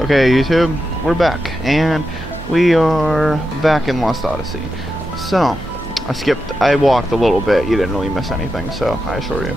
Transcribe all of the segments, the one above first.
Okay, YouTube, we're back, and we are back in Lost Odyssey. So, I skipped, I walked a little bit, you didn't really miss anything, so I assure you.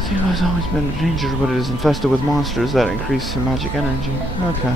Sea has always been a danger, but it is infested with monsters that increase in magic energy. Okay.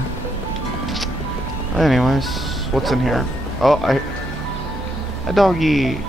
Anyways, what's in here? Oh, I... A doggy!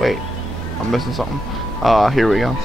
Wait, I'm missing something. Ah, uh, here we go.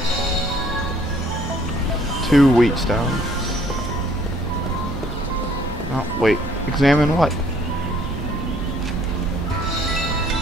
Two wheat stones. Wait. Examine what?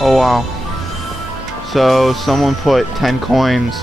Oh, wow. So, someone put 10 coins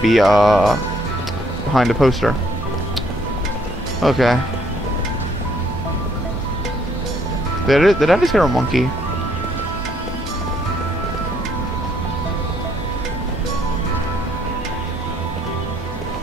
be, uh, behind a poster. Okay. Did, it, did I just hear a monkey?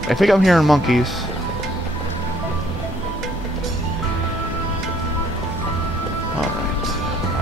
I think I'm hearing monkeys.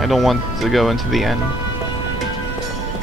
I don't want to go into the end.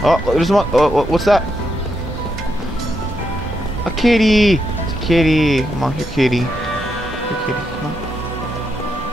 Oh, there's one. Oh, what's that? A kitty! It's a kitty. Come on, here, kitty. Kitty. Come on.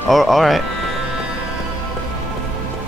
Oh, alright.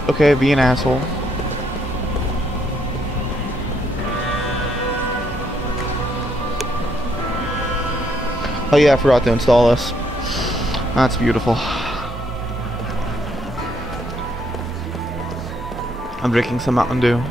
Okay, be an asshole. Oh yeah, I forgot to install this. That's beautiful. I'm drinking some Mountain Dew.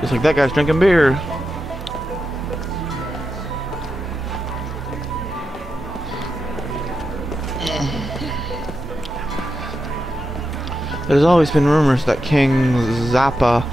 Just like that guy's drinking beer. There's always been rumors that King Zappa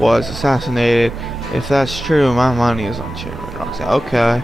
was assassinated. If that's true, my money is on Chairman Roxanne. Okay.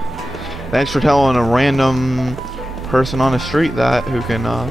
Thanks for telling a random person on the street that who can uh,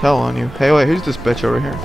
tell on you. Hey, wait, who's this bitch over here?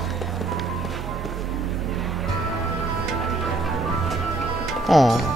Oh.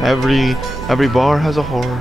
Every every bar has a horror.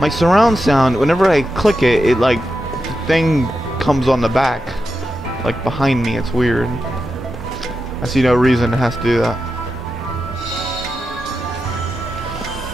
My surround sound, whenever I click it, it like, the thing comes on the back like behind me. It's weird. I see no reason it has to do that.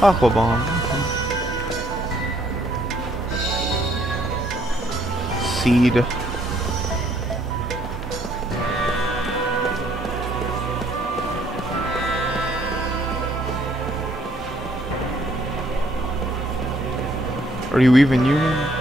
Aqua bomb. Seed. Are you even human?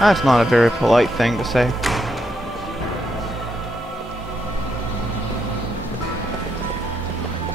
That's not a very polite thing to say.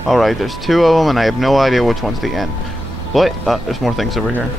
Alright, there's two of them and I have no idea which one's the end. But, uh, there's more things over here.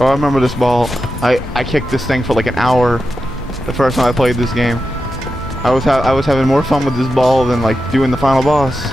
Oh, I remember this ball. I, I kicked this thing for like an hour the first time I played this game. I was I was having more fun with this ball than like doing the final boss.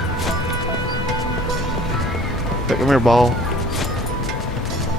Come here, ball.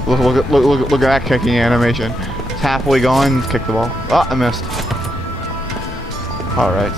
Look, look, look, look, look at that kicking animation. It's halfway gone, kick the ball. Oh, I missed. Alright.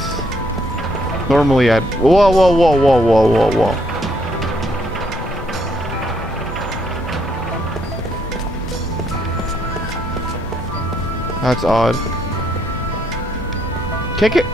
Normally I'd... Whoa, whoa, whoa, whoa, whoa, whoa, whoa. That's odd. Kick it!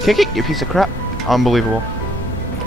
Kick it, you piece of crap. Unbelievable.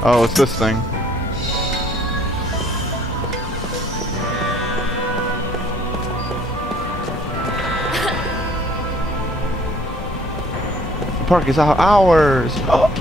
Oh, it's this thing. the park is out hours! Oh.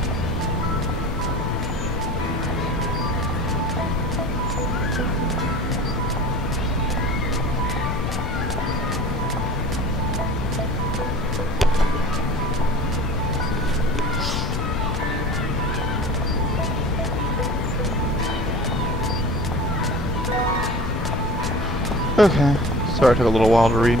Okay. Sorry it took a little while to read.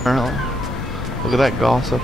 Apparently. Look at that gossip.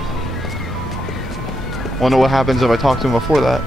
Wonder what happens if I talk to him before that.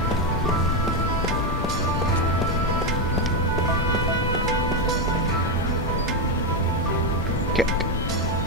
Kick.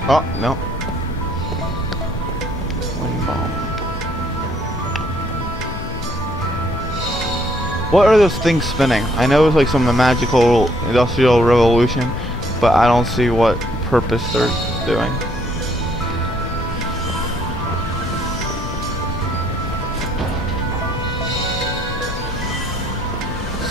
Oh, no. What are those things spinning? I know it's like some magical industrial revolution, but I don't see what purpose they're doing.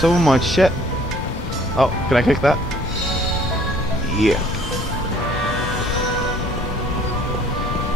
So much shit. Oh, can I kick that? Yeah.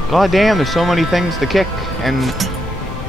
God damn, there's so many things to kick and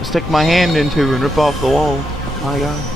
stick my hand into and rip off the wall. My god.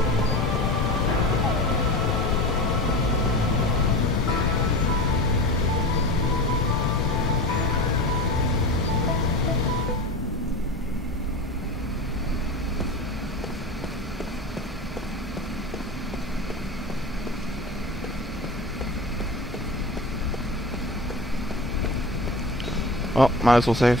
Well, might as well save.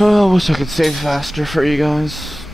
Oh, I wish I could save faster for you guys.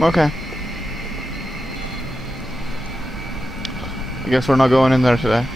Okay. I guess we're not going in there today.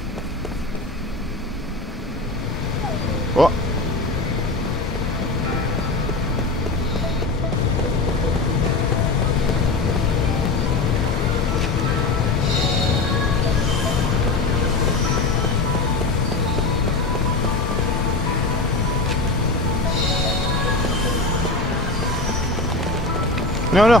No, no.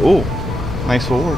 Ooh, nice sword.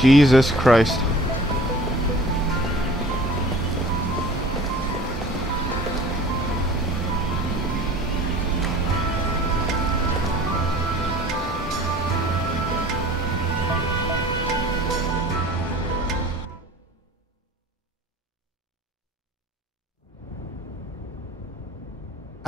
Jesus Christ.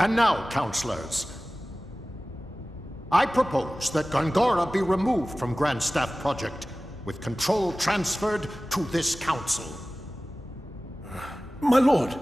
And now, councillors, I propose that Gongora be removed from Grand Staff Project, with control transferred to this council. My lord,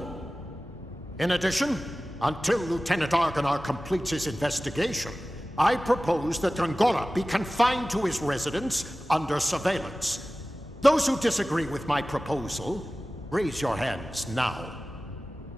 In addition, until Lieutenant Argonar completes his investigation, I propose that Gongora be confined to his residence under surveillance. Those who disagree with my proposal, raise your hands now.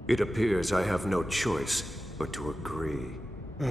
It appears I have no choice but to agree.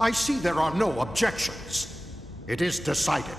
I see there are no objections. It is decided.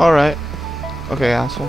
Alright. Okay, asshole.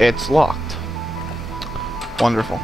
It's locked. Wonderful.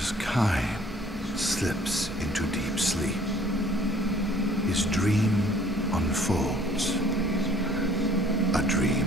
As Kaim slips into deep sleep, his dream unfolds. A dream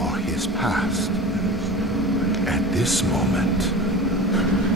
or his past. At this moment,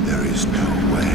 there is no way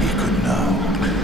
he could know.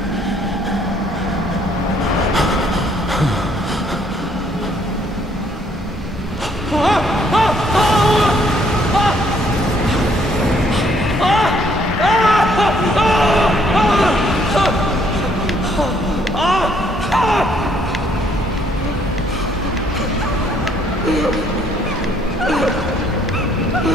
A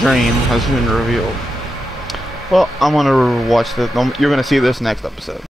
dream has been revealed. Well, I'm gonna watch this. Um, you're gonna see this next episode.